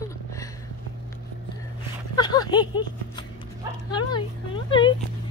Hi. Hi. Hi. Hi.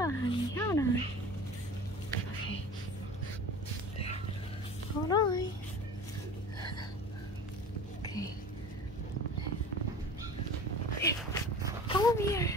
On, honey. Hold on. Okay. Hold on. Okay. Okay. Come over here.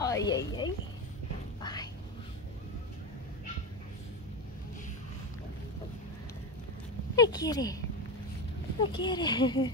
Ay, ay, ay. Ay. Look at it.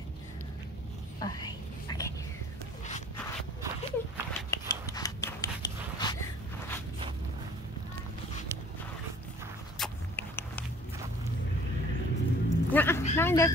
Nah, not in there.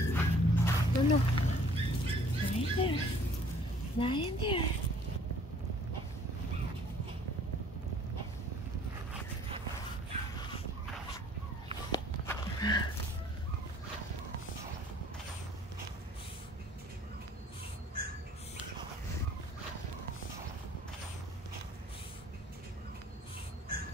No, no. Not in there. Not in there.